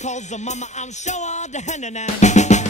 calls the mama. I'm sure the hand and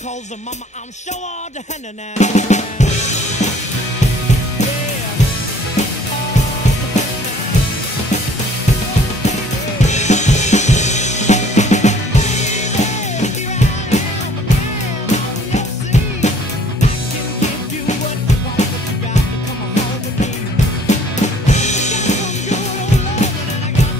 Calls her mama, I'm sure all the henna in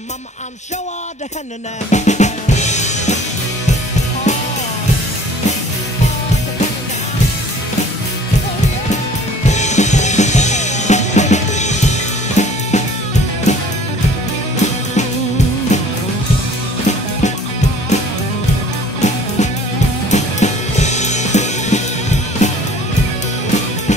mama, I'm sure the hand in hand.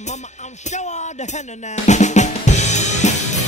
Mama, I'm sure the hand in hand.